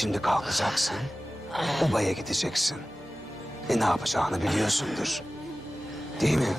Şimdi kalkacaksın. Obaya gideceksin. E ne yapacağını biliyorsundur. Değil mi?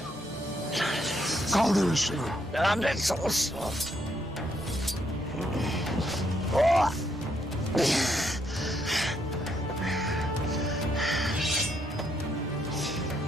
Kaldırın şunu. Lanet olsun.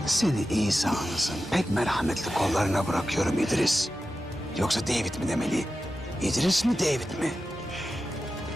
Seni İsa'nızın pek merhametli kollarına bırakıyorum İdris. Yoksa David mi demeli? İdris mi David mi?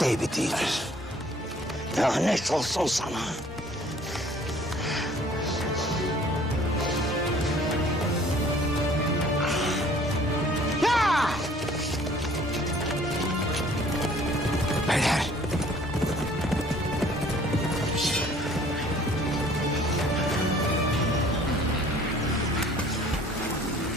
David iyidir. Lanet olsun sana.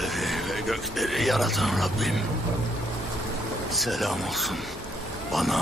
Yerleri ve gökleri yaratan Rabbim. Selam olsun. Bana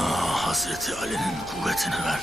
Hazreti Ali'nin kuvvetini ver.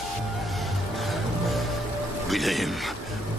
Bileyim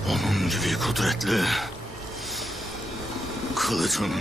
onun gibi kudretli. Kılıcın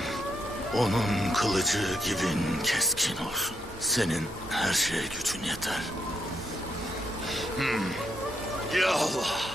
onun kılıcı gibi keskin olsun. Senin her şeye gücün yeter. Hmm. Ya Allah.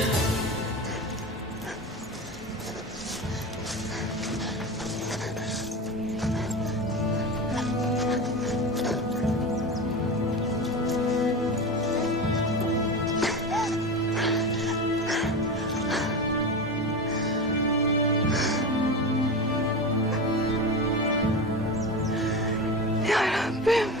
Yeah.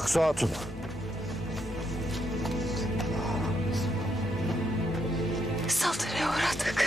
Aksu Hatun. Saldırıya uğradık.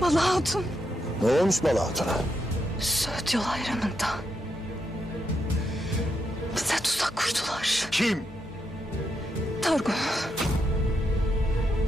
Bala Hatun. Ne olmuş Bala Hatun'a? Söğüt yol ayrımında. Bize tuzak kurdular. Kim? Targun.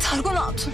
Targun Hatun.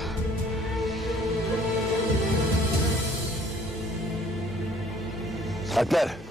Alpler.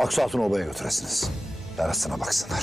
Aksu Hatun'u obaya götüresiniz. Yarasına baksınlar.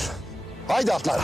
Haydi atlar.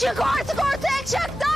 Çık artık ortaya çık. Daha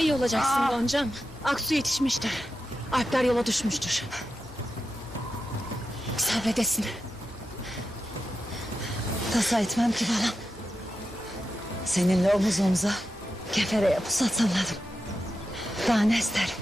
İyi olacaksın Goncam. Aksu yetişmiştir. Alpler yola düşmüştür. Sabredesin. Tasa etmem ki bana. Seninle omuz omuza kefereye pusat salladım. Daha ne isterim?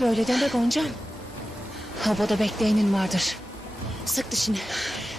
Böyle deme Goncam. Havada bekleyenin vardır. Sık dişini.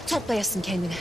Toplayasın kendini.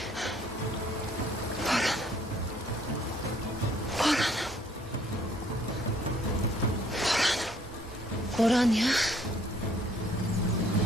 Boran ya.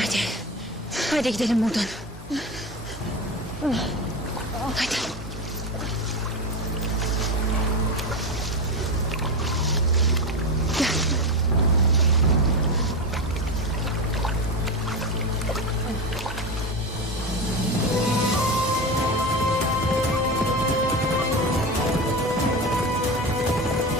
Hadi. Hadi gidelim buradan. Hadi.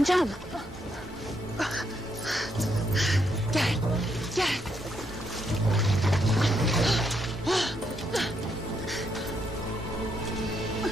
Goncam. Gel, gel.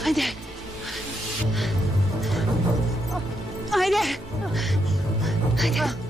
Hadi. Haydi. Hadi.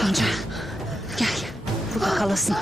Gonca gel burada kalasın.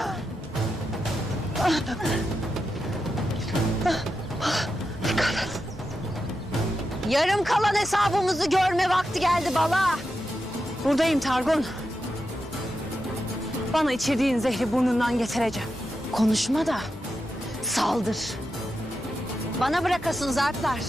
Yarım kalan hesabımızı görme vakti geldi bala. Buradayım Targun. Bana içirdiğin zehri burnundan getireceğim. Konuşma da saldır. Bana bırakasın zartlar.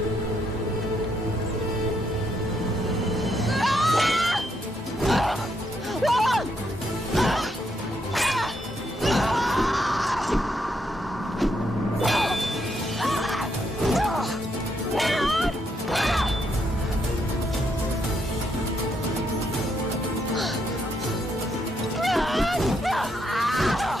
啊！啊